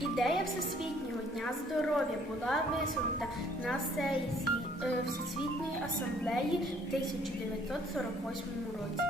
Ідея Всесвітнього дня здоров'я була висунута на сесії е, Всесвітньої асамблеї в 1948 році.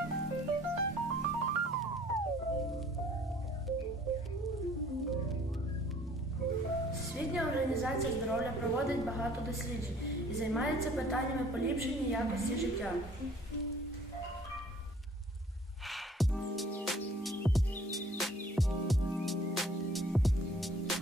Всесвітня організація здоров'я проводить багато досліджень і займається питаннями поліпшення якості життя.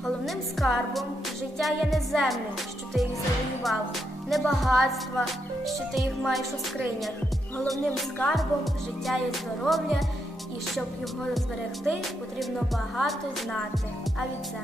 Головним скарбом життя є не землі, що ти їх завоював, не багатства, що ти їх маєш у скринях. Головним скарбом життя є здоров'я, і щоб його зберегти, потрібно багато знати. А від це.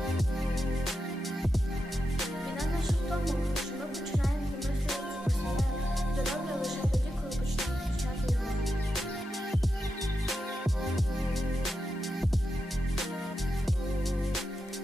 Біда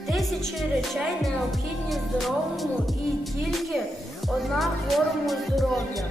Тисячі речей необхідні здоровому і тільки одна хворому здоров'я.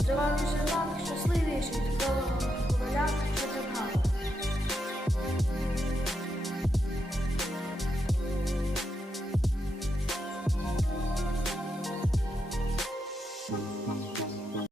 З вами живе щасливіший, хто